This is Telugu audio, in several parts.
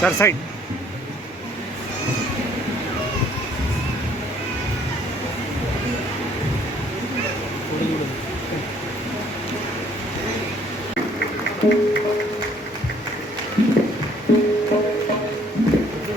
Sir side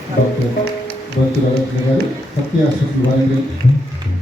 doctor Banthu Ratna గారు సత్యాశ్వసి వారంగల్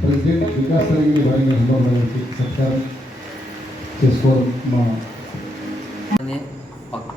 ప్రెసిడెంట్ వికాస్ రంగి వారంగల్ హనుమానికి సత్కారం చేసుకోవడం మా అనే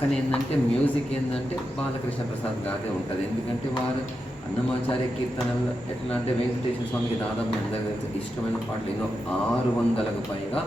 పక్కన ఏంటంటే మ్యూజిక్ ఏంటంటే బాలకృష్ణ ప్రసాద్ గారే ఉంటుంది. ఎందుకంటే వారు అన్నమాచార్య కీర్తనలు ఎట్లా అంటే వెంకటేశ్వర స్వామికి దాదాపు మీ అందరికీ ఇష్టమైన పాటలు ఎన్నో ఆరు వందలకు పైగా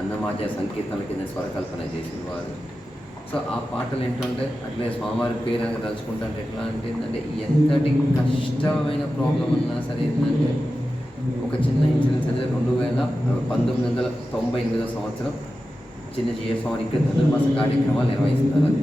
అన్నమాచార్య సంకీర్తనల కింద స్వరకల్పన చేసిన వారు. సో ఆ పాటలు ఏంటంటే అట్లే స్వామివారి పేరు అని ఎట్లా అంటే ఏంటంటే ఎంతటి కష్టమైన ప్రాబ్లం ఉన్నా సరే ఏంటంటే ఒక చిన్న ఇన్సిడెన్స్ అయితే రెండు వేల పంతొమ్మిది వందల తొంభై ఎనిమిదో సంవత్సరం చిన్న స్వామి ఇక్కడ ధనుర్మాస కార్యక్రమాలు నిర్వహిస్తారు అది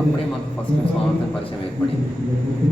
అప్పుడే మాకు ఫస్ట్ స్వామితో పరిచయం ఏర్పడింది.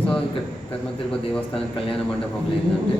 సో ఇక్కడ తిరుమల తిరుపతి దేవస్థానం కళ్యాణ మండపంలో ఏంటంటే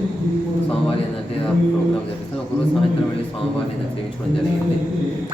స్వామివారి ఏంటంటే ఆ ప్రోగ్రామ్ జరిపిస్తాను ఒకరోజు సాయంత్రం వెళ్ళి స్వామివారిని ఏంటంటే సేవించడం జరిగింది.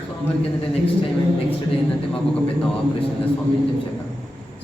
స్వామివారికి ఏంటంటే నెక్స్ట్ టైం నెక్స్ట్ డే ఏంటంటే మాకు ఒక పెద్ద ఆపరేషన్ స్వామి అని చెప్పి చెప్పారు?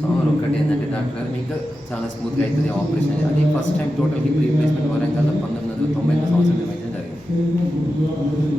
స్వామివారు ఒక్కటి ఏంటంటే డాక్టర్ మీకు చాలా స్మూత్గా అవుతుంది. ఆపరేషన్ అది first time total hip replacement Warangal పంతొమ్మిది వందల తొంభై సంవత్సరం నిర్వహించడం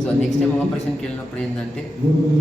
సో నెక్స్ట్ టైం ఆపరేషన్కి వెళ్ళినప్పుడు ఏంటంటే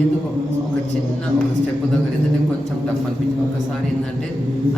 ఎందుకు ఒక చిన్న ఒక స్టెప్ దగ్గర ఏంటంటే కొంచెం టఫ్ అనిపించింది. ఒకసారి ఏంటంటే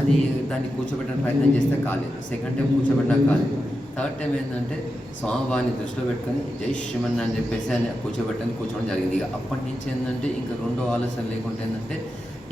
అది దాన్ని కూర్చోబెట్టడం ప్రయత్నం చేస్తే కాలేదు. సెకండ్ టైం కూర్చోబెట్టినా కాలేదు. థర్డ్ టైం ఏంటంటే స్వామివారిని దృష్టిలో పెట్టుకొని జై శ్రీమన్ అని చెప్పేసి అని కూర్చోబెట్టని కూర్చోవడం జరిగింది. ఇక అప్పటి నుంచి ఏంటంటే ఇంకా రెండో ఆలోచన లేకుంటే ఏంటంటే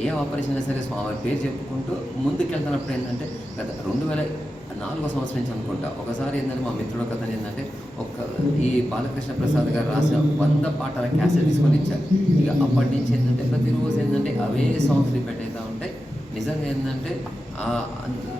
ఏ ఆపరేషన్ అయినా సరే స్వామివారి పేరు చెప్పుకుంటూ ముందుకెళ్తున్నప్పుడు ఏంటంటే గత రెండు వేల నాలుగో సంవత్సరం నుంచి అనుకుంటా. ఒకసారి ఏంటంటే మా మిత్రుడు కథ ఏంటంటే ఒక ఈ బాలకృష్ణ ప్రసాద్ గారు రాసిన వంద పాటల క్యాసెట్ తీసుకొని ఇచ్చారు. ఇక అప్పటి నుంచి ఏంటంటే ప్రతిరోజు ఏంటంటే అవే సాంగ్స్ రిపీట్ అవుతూ ఉంటాయి. నిజంగా ఏంటంటే ఆ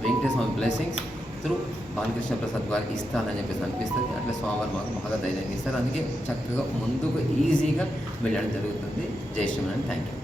వెంకటేశ్వర స్వామి బ్లెస్సింగ్స్ త్రూ బాలకృష్ణ ప్రసాద్ గారు ఇస్తానని చెప్పేసి అనిపిస్తుంది. అట్లా స్వామివారు మాకు బాగా ధైర్యం ఇస్తారు. అందుకే చక్కగా ముందుకు ఈజీగా వెళ్ళడం జరుగుతుంది. జై శ్రీమన్ థ్యాంక్ యూ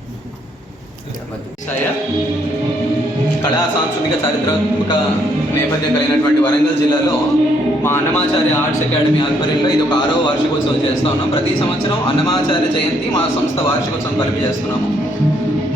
సాయ చారిత్రాత్మక నేపథ్యం కలిగినటువంటి వరంగల్ జిల్లాలో మా అన్నమాచార్య ఆర్ట్స్ అకాడమీ ఆధ్వర్యంలో ఇది ఒక ఆరో వార్షికోత్సవం చేస్తూ ఉన్నాం. ప్రతి సంవత్సరం అన్నమాచార్య జయంతి మా సంస్థ వార్షికోత్సవం కలిపి చేస్తున్నాము.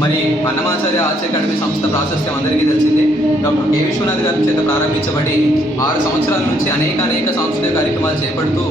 మరి అన్నమాచార్య ఆర్ట్స్ అకాడమీ సంస్థ ప్రాశస్త్యం అందరికీ తెలిసిందే. డాక్టర్ కె విశ్వనాథ్ గారి చేత ప్రారంభించబడి ఆరు సంవత్సరాల నుంచి అనేక అనేక సాంస్కృతిక కార్యక్రమాలు చేపడుతూ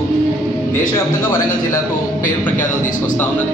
దేశవ్యాప్తంగా వరంగల్ జిల్లాకు పేరు ప్రఖ్యాతలు తీసుకొస్తా ఉన్నది.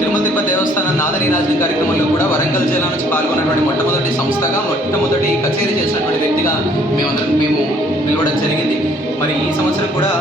తిరుమల తిరుపతి దేవస్థానం నాదనీరాజన కార్యక్రమంలో కూడా వరంగల్ జిల్లా నుంచి పాల్గొన్నటువంటి మొట్టమొదటి సంస్థగా మొట్టమొదటి కచేరీ చేసినటువంటి వ్యక్తిగా మేమందరం మేము పిలవడం జరిగింది. మరి ఈ సంవత్సరం కూడా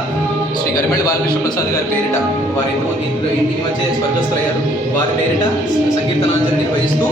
శ్రీ గరిమెళ్ళ బాలకృష్ణ ప్రసాద్ గారి పేరిట వారి ఇంతమంది ఇందులో ఇంటికి మధ్య స్వర్గస్థులయ్యారు వారి పేరిట సంకీర్తనాంజలి నిర్వహిస్తూ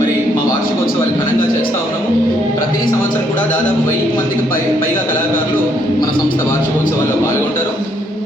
మరి మా వార్షికోత్సవాలు ఘనంగా చేస్తూ ఉన్నాము. ప్రతి సంవత్సరం కూడా దాదాపు వెయ్యి మందికి పై పైగా కళాకారులు మన సంస్థ వార్షికోత్సవాల్లో పాల్గొంటారు.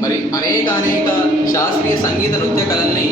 మరి అనేక అనేక శాస్త్రీయ సంగీత నృత్య కళల్ని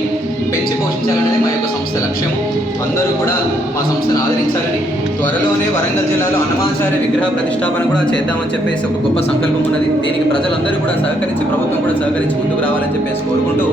కూడా మా సంస్థను ఆదరించాలని త్వరలోనే వరంగల్ జిల్లాలో హనుమాచార్య విగ్రహ ప్రతిష్టాపన కూడా చేద్దామని చెప్పేసి ఒక గొప్ప సంకల్పం ఉన్నది. దీనికి ప్రజలందరూ కూడా సహకరించి ప్రభుత్వం కూడా సహకరించి ముందుకు రావాలని చెప్పేసి కోరుకుంటూ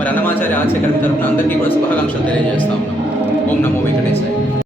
మరి అన్నమాచార్య ఆర్ట్స్ అకాడమీ తరఫున అందరికీ కూడా శుభాకాంక్షలు తెలియజేస్తా ఉన్నాం. ఓం నమో వెంకటేశ్వర